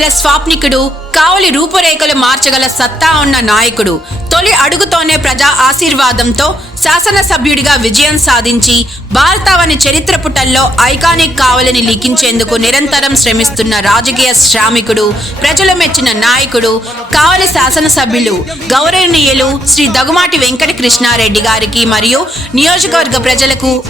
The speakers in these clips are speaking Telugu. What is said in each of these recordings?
ప్రజల స్వాప్నికుడు కావలి రూపురేఖలు మార్చగల సత్తా ఉన్న నాయకుడు. తొలి అడుగుతోనే ప్రజా ఆశీర్వాదంతో శాసనసభ్యుడిగా విజయం సాధించి భారతావని చరిత్ర పుటల్లో ఐకానిక్ కావాలని లిఖించేందుకు నిరంతరం శ్రమిస్తున్న రాజకీయ శ్రామికుడు ప్రజలు మెచ్చిన నాయకుడు కావలి శాసనసభ్యులు గౌరవనీయులు శ్రీ దగుమాటి వెంకట కృష్ణారెడ్డి గారికి మరియు నియోజకవర్గ ప్రజలకు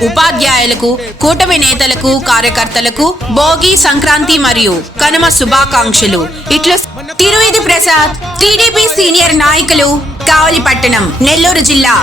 ఉపాధ్యాయులకు కూటమి నేతలకు కార్యకర్తలకు భోగి సంక్రాంతి మరియు కనుమ శుభాకాంక్షలు. ఇట్లు తిరువిధి ప్రసాద్ టీడీపీ సీనియర్ నాయకులు కావలి పట్టణం నెల్లూరు జిల్లా.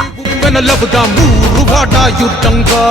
వెనలవుదాం మూరు వాట యుద్ధంగా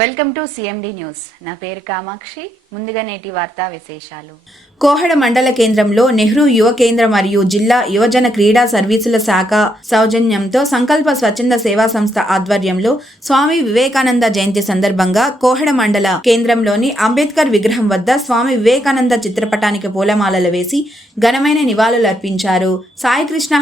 వెల్కమ్ టు సిఎండి న్యూస్. నా పేరు కామాక్షి. ముందుగా నేటి వార్తా విశేషాలు. కోహడ మండల కేంద్రంలో నెహ్రూ యువ కేంద్ర మరియు జిల్లా యువజన క్రీడా సర్వీసుల శాఖ సౌజన్యంతో సంకల్ప స్వచ్ఛంద సేవా సంస్థ ఆధ్వర్యంలో స్వామి వివేకానంద జయంతి సందర్భంగా కోహడ మండల కేంద్రంలోని అంబేద్కర్ విగ్రహం వద్ద స్వామి వివేకానంద చిత్రపటానికి పూలమాలలు వేసి ఘనమైన నివాళులు అర్పించారు. సాయికృష్ణ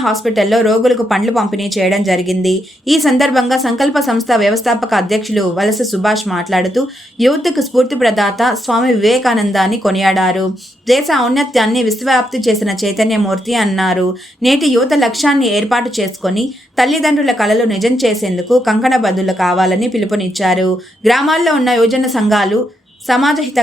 హాస్పిటల్లో రోగులకు పండ్లు పంపిణీ చేయడం జరిగింది. ఈ సందర్భంగా సంకల్ప సంస్థ వ్యవస్థాపక అధ్యక్షులు వలస సుభాష్ మాట్లాడుతూ యువతకు స్ఫూర్తి ప్రదాత స్వామి వివేకానందాన్ని కొనియాడారు. దేశ ఔన్నత్యాన్ని విశ్వవ్యాప్తి చేసిన చైతన్యమూర్తి అన్నారు. నేటి యువత లక్ష్యాన్ని ఏర్పాటు చేసుకొని తల్లిదండ్రుల కళలు నిజం చేసేందుకు కంకణబద్దులు కావాలని పిలుపునిచ్చారు. గ్రామాల్లో ఉన్న యువజన సంఘాలు సమాజహిత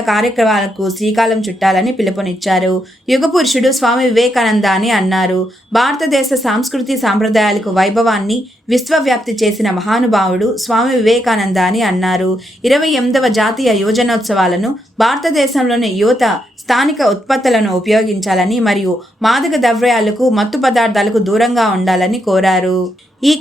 కార్యక్రమాలకు శ్రీకాలం చుట్టాలని పిలుపునిచ్చారు. యుగ పురుషుడు స్వామి వివేకానంద అని అన్నారు. భారతదేశ సాంస్కృతి సాంప్రదాయాలకు వైభవాన్ని విశ్వవ్యాప్తి చేసిన మహానుభావుడు స్వామి వివేకానంద అని అన్నారు. ఇరవై ఎనిమిదవ జాతీయ యువజనోత్సవాలను భారతదేశంలోని యువత స్థానిక ఉత్పత్తులను ఉపయోగించాలని మరియు మాదక ద్రవ్యాలకు మత్తు పదార్థాలకు దూరంగా ఉండాలని కోరారు. ఈ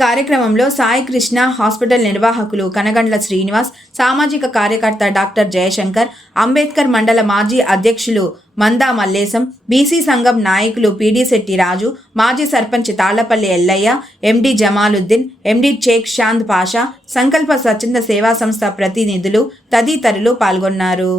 కార్యక్రమంలో సాయి కృష్ణ హాస్పిటల్ నిర్వాహకులు కనగండ్ల శ్రీనివాస్ సామాజిక కార్యకర్త డాక్టర్ జయశంకర్ అంబేద్కర్ మండల మాజీ అధ్యక్షులు మందా మల్లేశం బీసీ సంఘం నాయకులు పీడీ శెట్టి రాజు మాజీ సర్పంచ్ తాళ్ళపల్లి ఎల్లయ్య ఎండి జమాలుద్దీన్ ఎండి షేక్ షాంద్ పాషా సంకల్ప స్వచ్ఛంద సేవా సంస్థ ప్రతినిధులు తదితరులు పాల్గొన్నారు.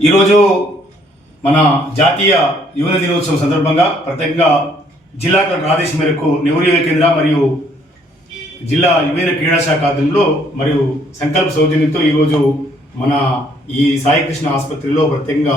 ఈరోజు మన జాతీయ యువన దినోత్సవం సందర్భంగా ప్రత్యేకంగా జిల్లా కలెక్టర్ ఆదేశం మేరకు నెహ్రూ కేంద్ర మరియు జిల్లా యువజన క్రీడా శాఖ ఆధ్వర్యంలో మరియు సంకల్ప సౌజన్యంతో ఈరోజు మన ఈ సాయికృష్ణ ఆసుపత్రిలో ప్రత్యేకంగా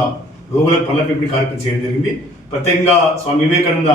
రోగులకు పనుల పెంపిణీ కార్యక్రమం చేయడం జరిగింది. ప్రత్యేకంగా స్వామి వివేకానంద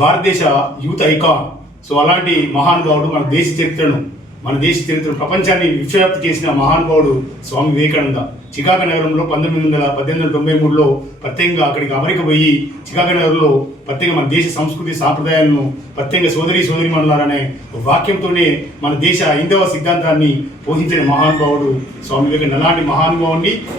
భారతదేశ యూత్ ఐకాన్. సో అలాంటి మహానుభావుడు మన దేశ చరిత్రను మన దేశ చరిత్ర ప్రపంచాన్ని విశ్వవ్యాప్తి చేసిన మహానుభావుడు స్వామి వివేకానంద. చికాగో నగరంలో పంతొమ్మిది వందల పద్దెనిమిది వందల తొంభై మూడులో ప్రత్యేకంగా అక్కడికి అమెరికా పోయి చికాగో నగరంలో ప్రత్యేకంగా మన దేశ సంస్కృతి సాంప్రదాయాలను ప్రత్యేక సోదరి సోదరి అనే వాక్యంతోనే మన దేశ హైందవ సిద్ధాంతాన్ని పోషించిన మహానుభావుడు స్వామి వివేకానంద. అలాంటి మహానుభావుడిని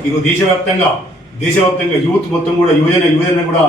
ఈరోజు దేశవ్యాప్తంగా దేశవ్యాప్తంగా యూత్ మొత్తం కూడా యువజన యువజన కూడా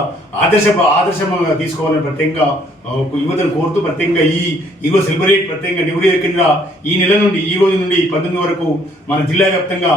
ఆదర్శ ఆదర్శంగా తీసుకోవాలని ప్రత్యేకంగా యువతను కోరుతూ ప్రత్యేకంగా ఈ ఈరోజు సెలబ్రేట్ ప్రత్యేకంగా నివృత్తి కింద ఈ నెల నుండి ఈ రోజు నుండి పంతొమ్మిది వరకు మన జిల్లా వ్యాప్తంగా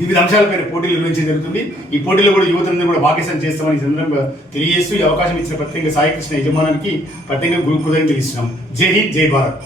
వివిధ అంశాలపైన పోటీలు నిర్వహించడం జరుగుతుంది. ఈ పోటీలో కూడా యువతను కూడా భాగస్వామ్యం చేస్తామని సందర్భంగా తెలియజేస్తూ ఈ అవకాశం ఇచ్చిన ప్రత్యేకంగా సాయికృష్ణ యజమానానికి ప్రత్యేకంగా గురు కృతజ్ఞతలు ఇస్తున్నాం జై హింద్ జై భారత్.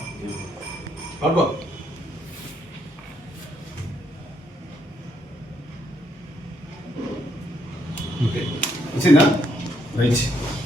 రైట్.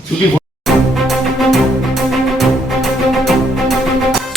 చూపి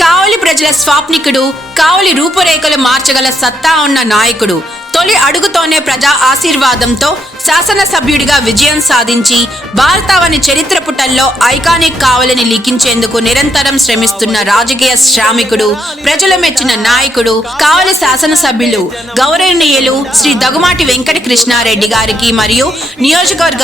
కావలి ప్రజల స్వాప్నికుడు కావలి రూపురేఖలు మార్చగల సత్తా ఉన్న నాయకుడు. తొలి అడుగుతోనే ప్రజా ఆశీర్వాదంతో శాసనసభ్యుడిగా విజయం సాధించి భారతావని చరిత్ర పుటల్లో ఐకానిక్ కావాలని లిఖించేందుకు నిరంతరం శ్రమిస్తున్న రాజకీయ శ్రామికుడు ప్రజలు మెచ్చిన నాయకుడు కావలి శాసనసభ్యులు గౌరవనీయులు శ్రీ దగుమాటి వెంకట కృష్ణారెడ్డి గారికి మరియు నియోజకవర్గ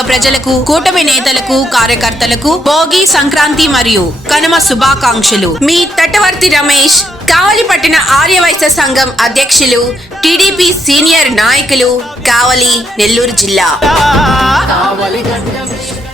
ప్రజలకు కూటమి నేతలకు కార్యకర్తలకు భోగి సంక్రాంతి మరియు కనుమ శుభాకాంక్షలు. మీ తటవర్తి రమేష్ కావలిపట్టిన ఆర్యవైశ్య సంఘం అధ్యక్షులు టీడీపీ సీనియర్ నాయకులు కావలి నెల్లూరు జిల్లా.